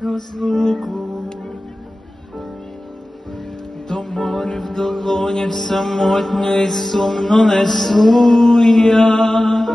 розлуку, до моря в долоні самотньо і сумно несу я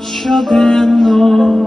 щоденно,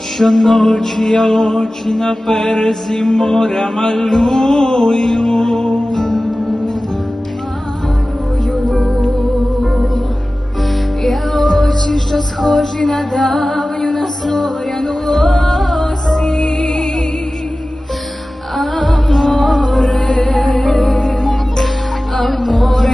щоночі я очі на березі моря малюю. Що схожі на давню на зоряну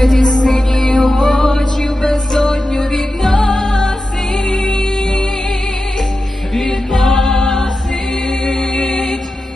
ті очі безодню відносить, відносить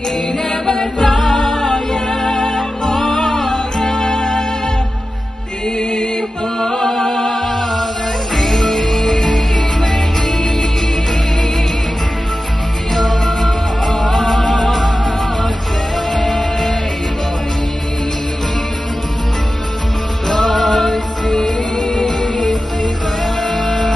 і не вертає море. Ти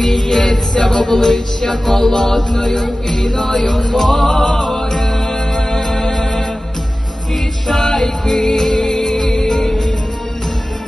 Сміється в обличчя холодною піною море, і чайки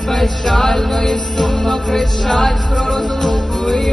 печально і сумно кричать про розлуку і